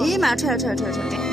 哎妈，踹踹踹踹！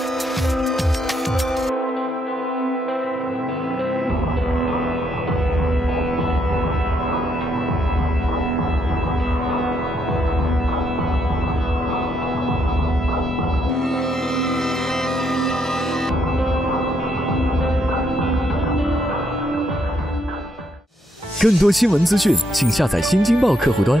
更多新闻资讯，请下载新京报客户端。